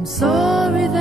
I'm sorry that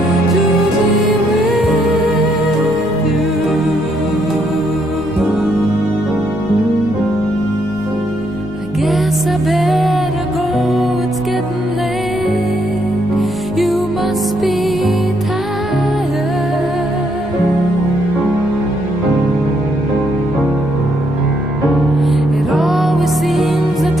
always